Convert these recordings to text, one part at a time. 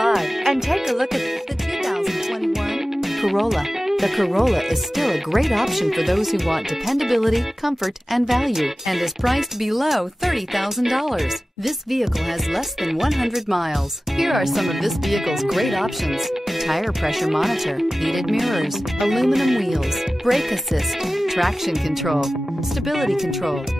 by and take a look at the 2021 Corolla. The Corolla is still a great option for those who want dependability, comfort, and value, and is priced below $30,000. This vehicle has less than 100 miles. Here are some of this vehicle's great options. Tire pressure monitor, heated mirrors, aluminum wheels, brake assist, traction control, stability control,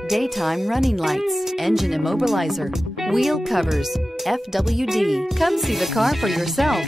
daytime running lights, engine immobilizer, wheel covers, FWD. Come see the car for yourself.